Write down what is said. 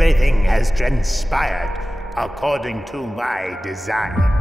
Everything has transpired according to my design.